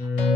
Mm-hmm.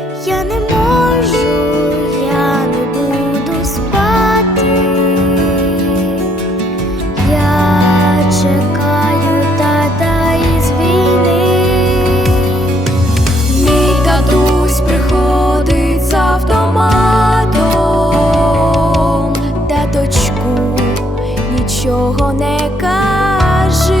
слово не кажи,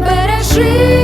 бережи.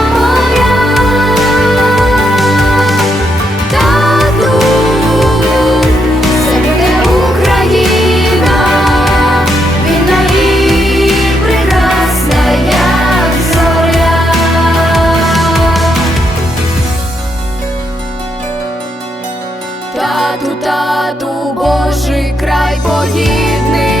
тату, тату, Божий край погідний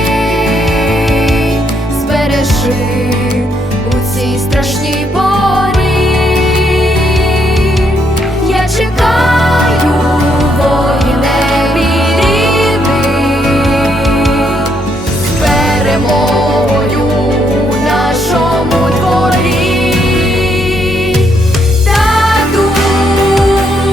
збережи.